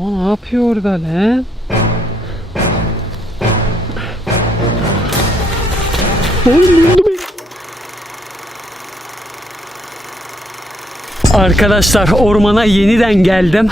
O ne yapıyor orada lan? Arkadaşlar ormana yeniden geldim.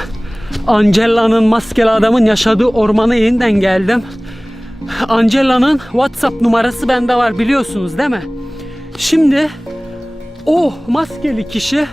Angella'nın maskeli adamın yaşadığı ormana yeniden geldim. Angella'nın WhatsApp numarası bende var biliyorsunuz değil mi? Şimdi o maskeli kişi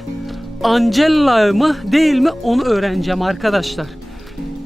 Angela mı değil mi onu öğreneceğim arkadaşlar.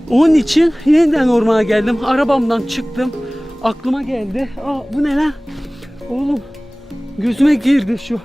Onun için yeniden ormana geldim. Arabamdan çıktım. Aklıma geldi. Aa bu ne lan? Oğlum gözüme girdi şu.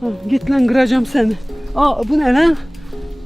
Ha, git lan kıracağım seni. Aa bu ne lan?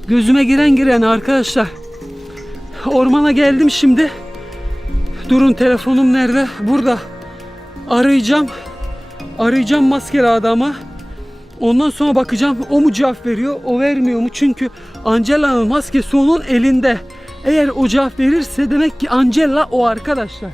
Gözüme giren giren arkadaşlar. Ormana geldim şimdi. Durun telefonum nerede? Burada. Arayacağım. Arayacağım maskeli adamı. Ondan sonra bakacağım o mu cevap veriyor, o vermiyor mu? Çünkü Angela'nın maskesi onun elinde. Eğer o cevap verirse demek ki Angela o arkadaşlar.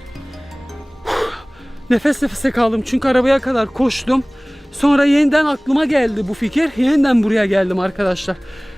Nefes nefese kaldım çünkü arabaya kadar koştum. Sonra yeniden aklıma geldi bu fikir. Yeniden buraya geldim arkadaşlar.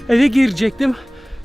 Eve girecektim.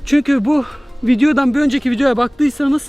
Çünkü bu videodan bir önceki videoya baktıysanız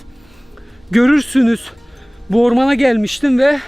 görürsünüz. Bu ormana gelmiştim ve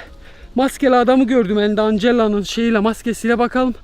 maskeli adamı gördüm elinde Angela'nın şeyiyle maskesiyle bakalım.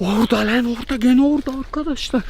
Orada lan orada gene orada arkadaşlar.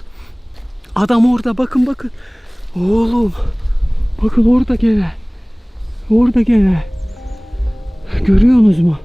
Adam orada bakın bakın. Oğlum bakın orada gene. Orada gene. Görüyorsunuz mu?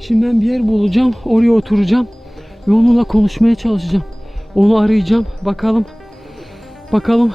Şimdi ben bir yer bulacağım. Oraya oturacağım. Ve onunla konuşmaya çalışacağım. Onu arayacağım. Bakalım. Bakalım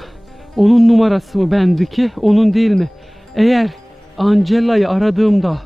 onun numarası mı bendeki? Onun değil mi? Eğer Angela'yı aradığımda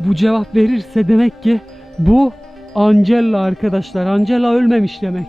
bu cevap verirse demek ki bu Angela arkadaşlar. Angela ölmemiş demek.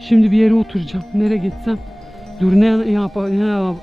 Şimdi bir yere oturacağım. Nereye gitsem? Dur ne yap- ne yana,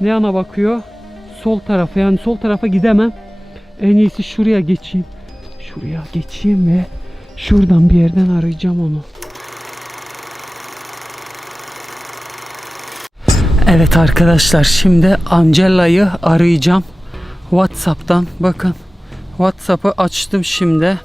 ne yana bakıyor? Sol tarafa yani sol tarafa gidemem. En iyisi şuraya geçeyim. Şuraya geçeyim ve şuradan bir yerden arayacağım onu. Evet arkadaşlar şimdi Angela'yı arayacağım. Whatsapp'tan bakın. Whatsapp'ı açtım şimdi.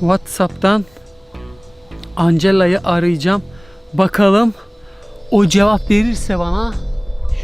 Whatsapp'tan Angela'yı arayacağım. Bakalım o cevap verirse bana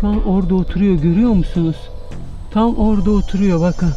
şu an orada oturuyor görüyor musunuz? Tam orada oturuyor bakın.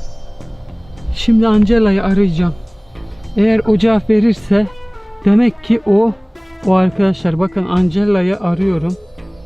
Şimdi Angela'yı arayacağım. Eğer o cevap verirse demek ki o o arkadaşlar bakın Angela'yı arıyorum.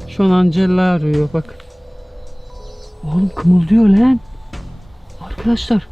Şu an Angela arıyor bak. Oğlum kımıldıyor lan. Arkadaşlar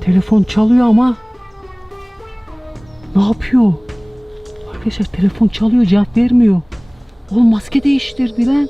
telefon çalıyor ama ne yapıyor? Arkadaşlar telefon çalıyor cevap vermiyor. Oğlum maske değiştirdi lan.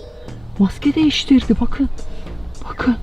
Maske değiştirdi bakın. Bakın.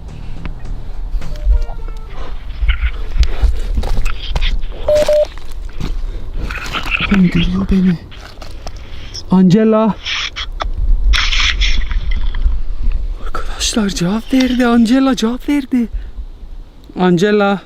Görüyor beni. Angela. Arkadaşlar cevap verdi. Angela cevap verdi. Angela.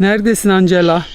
Neredesin Angela?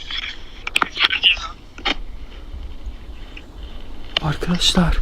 Arkadaşlar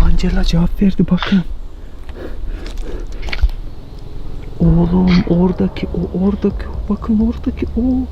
Angela cevap verdi bakın. Oğlum oradaki o oradaki bakın oradaki o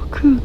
bakın.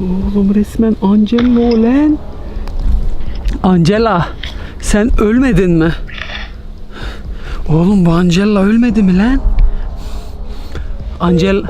Oğlum resmen Angela o lan. Angela sen ölmedin mi? Oğlum bu Angela ölmedi mi lan? Angel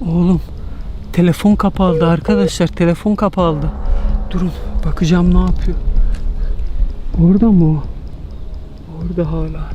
Oğlum telefon kapalı arkadaşlar telefon kapalı. Durun bakacağım ne yapıyor. Orada mı o? Orada hala.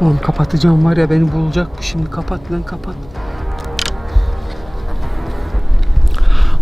Oğlum kapatacağım var ya beni bulacak bu şimdi kapat lan kapat.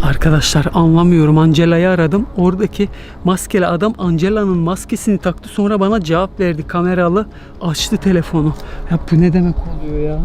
Arkadaşlar anlamıyorum. Angela'yı aradım. Oradaki maskeli adam Angela'nın maskesini taktı. Sonra bana cevap verdi. Kameralı açtı telefonu. Ya bu ne demek oluyor ya?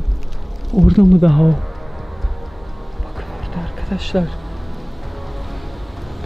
Orada mı daha o? Bakın orada arkadaşlar.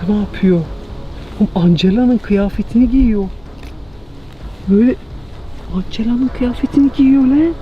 Bu ne yapıyor? Oğlum Angela'nın kıyafetini giyiyor. Böyle Angela'nın kıyafetini giyiyor lan.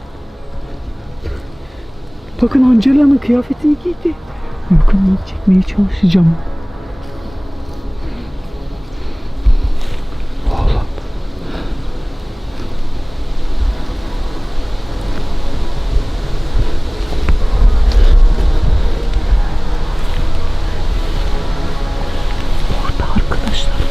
Bakın Angela'nın kıyafetini giydi. Yakından çekmeye çalışacağım.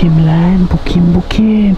Kim lan? Bu kim? Bu kim?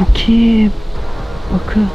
Bu kim? Bakın.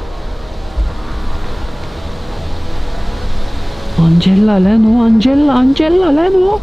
Angela lan o Angela Angela lan o.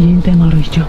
Yeniden arayacağım.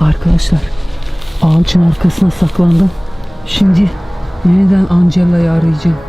Arkadaşlar ağacın arkasına saklandım. Şimdi yeniden Angela'yı arayacağım.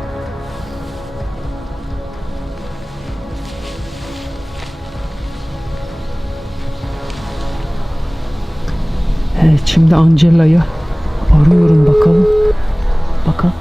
Evet şimdi Angela'yı arıyorum bakalım. Bakalım.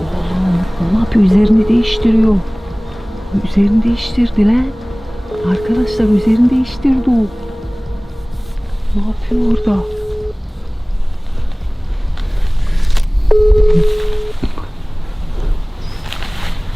Oğlum ne yapıyor? Üzerini değiştiriyor. Üzerini değiştirdi lan. Arkadaşlar üzerini değiştirdi o. Ne yapıyor orada?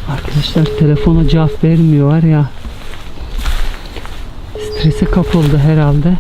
Arkadaşlar telefona cevap vermiyor var ya. Strese kapıldı herhalde.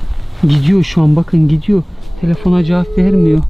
Gidiyor şu an bakın gidiyor. Telefona cevap vermiyor.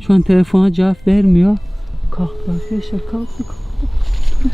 Şu an telefona cevap vermiyor. Kalktı arkadaşlar kalktı kalktı. Durun.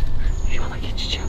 Ana geçeceğim.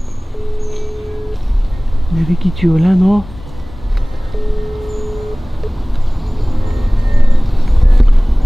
Nereye gidiyor lan o?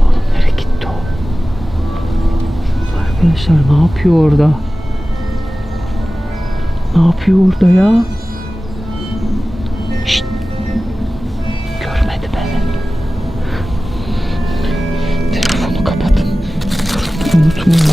Oğlum nereye gitti o? Arkadaşlar ne yapıyor orada? Ne yapıyor orada ya? Bu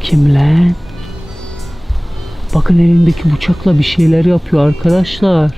kim lan? Bakın elindeki bıçakla bir şeyler yapıyor arkadaşlar.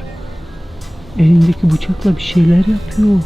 Elindeki bıçakla bir şeyler yapıyor.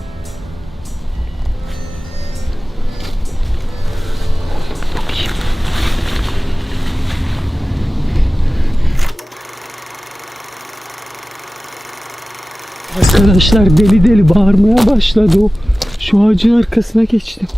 Arkadaşlar deli deli bağırmaya başladı o. Şu ağacın arkasına geçtim.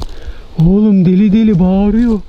Oğlum deli deli bağırıyor.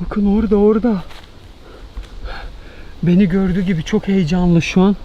Bakın orada orada. Beni gördüğü gibi çok heyecanlı şu an.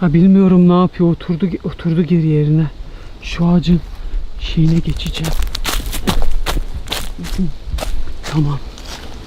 Ha bilmiyorum ne yapıyor. Oturdu oturdu geri yerine. Şu ağacın şeyine geçeceğim. Tamam.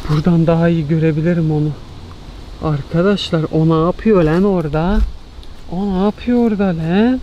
Buradan daha iyi görebilirim onu. Arkadaşlar o ne yapıyor lan orada? O ne yapıyor orada lan?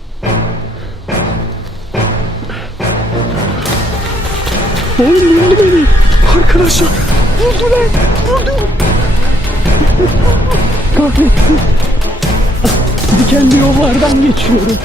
Oğlum vurdu beni. Arkadaşlar vurdu lan. Vurdu. Kahretsin. Dikenli yollardan geçiyorum.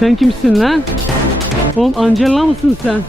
Sen kimsin lan? Oğlum Angela mısın sen?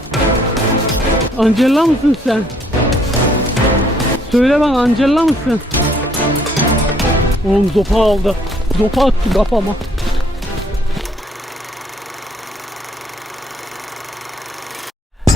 Angela mısın sen? Söyle bana Angela mısın? Oğlum zopa aldı. Zopa attı kafama.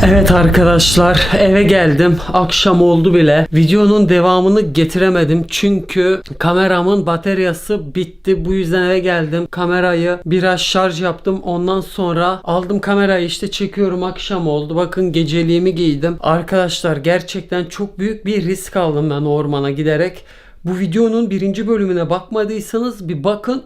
Evet arkadaşlar eve geldim. Akşam oldu bile. Videonun devamını getiremedim. Çünkü kameramın bataryası bitti. Bu yüzden eve geldim. Kamerayı biraz şarj yaptım. Ondan sonra aldım kamerayı işte çekiyorum. Akşam oldu. Bakın geceliğimi giydim. Arkadaşlar gerçekten çok büyük bir risk aldım ben ormana giderek. Bu videonun birinci bölümüne bakmadıysanız bir bakın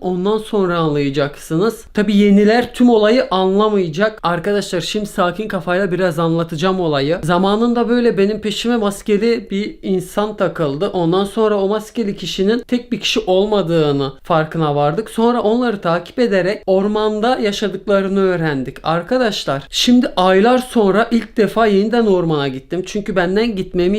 ondan sonra anlayacaksınız. Tabi yeniler tüm olayı anlamayacak. Arkadaşlar şimdi sakin kafayla biraz anlatacağım olayı. Zamanında böyle benim peşime maskeli bir insan takıldı. Ondan sonra o maskeli kişinin tek bir kişi olmadığını farkına vardık. Sonra onları takip ederek ormanda yaşadıklarını öğrendik. Arkadaşlar şimdi aylar sonra ilk defa yeniden ormana gittim. Çünkü benden gitmemi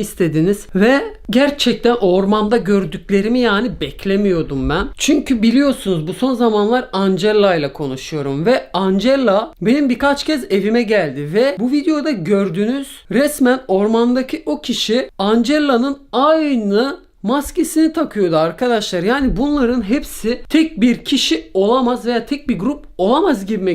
istediniz ve gerçekten ormanda gördüklerimi yani beklemiyordum ben. Çünkü biliyorsunuz bu son zamanlar Angela ile konuşuyorum ve Angela benim birkaç kez evime geldi ve bu videoda gördüğünüz resmen ormandaki o kişi Angela'nın aynı maskesini takıyordu arkadaşlar. Yani bunların hepsi tek bir kişi olamaz veya tek bir grup olamaz gibime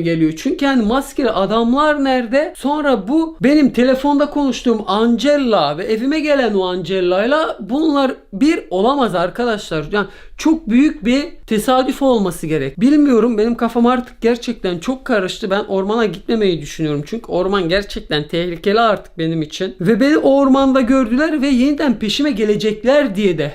geliyor. Çünkü yani maskeli adamlar nerede? Sonra bu benim telefonda konuştuğum Angela ve evime gelen o Angela'yla bunlar bir olamaz arkadaşlar. Yani çok büyük bir tesadüf olması gerek. Bilmiyorum benim kafam artık gerçekten çok karıştı. Ben ormana gitmemeyi düşünüyorum. Çünkü orman gerçekten tehlikeli artık benim için. Ve beni o ormanda gördüler ve yeniden peşime gelecekler diye de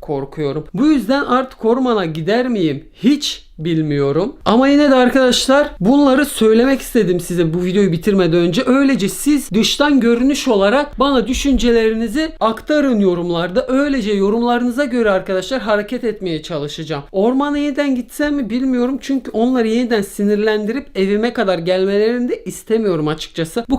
korkuyorum. Bu yüzden artık ormana gider miyim? Hiç bilmiyorum. Ama yine de arkadaşlar bunları söylemek istedim size bu videoyu bitirmeden önce. Öylece siz dıştan görünüş olarak bana düşüncelerinizi aktarın yorumlarda. Öylece yorumlarınıza göre arkadaşlar hareket etmeye çalışacağım. Ormana yeniden gitsem mi bilmiyorum. Çünkü onları yeniden sinirlendirip evime kadar gelmelerini de istemiyorum açıkçası. Bu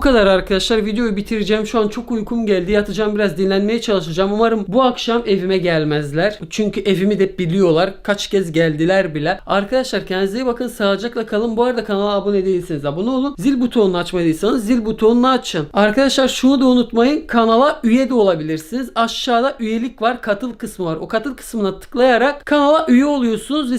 kadar arkadaşlar. Videoyu bitireceğim. Şu an çok uykum geldi. Yatacağım biraz dinlenmeye çalışacağım. Umarım bu akşam evime gelmezler. Çünkü evimi de biliyorlar. Kaç kez geldiler bile. Arkadaşlar kendinize iyi bakın. Sağlıcakla kalın. Bu arada kanala abone değilseniz abone olun. Zil butonunu açmadıysanız zil butonunu açın. Arkadaşlar şunu da unutmayın. Kanala üye de olabilirsiniz. Aşağıda üyelik var. Katıl kısmı var. O katıl kısmına tıklayarak kanala üye oluyorsunuz ve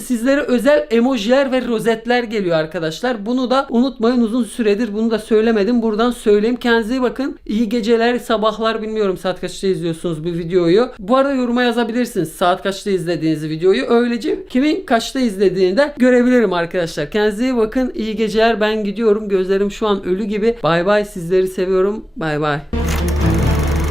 sizlere özel emojiler ve rozetler geliyor arkadaşlar. Bunu da unutmayın. Uzun süredir bunu da söylemedim. Buradan söyleyeyim. Kendinize iyi bakın. İyi geceler, sabahlar bilmiyorum saat kaçta izliyorsunuz bu videoyu. Bu arada yoruma yazabilirsiniz. Saat kaçta izlediğiniz videoyu. Öylece kimin kaçta izlediğini de görebilirim arkadaşlar. Kendinize iyi bakın. İyi geceler. Ben gidiyorum. Gözlerim şu an ölü gibi. Bay bay. Sizleri seviyorum. Bay bay.